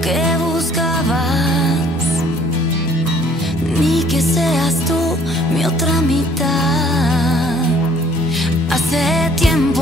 que buscabas, ni que seas tú mi otra mitad. Hace tiempo.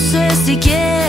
sei sequer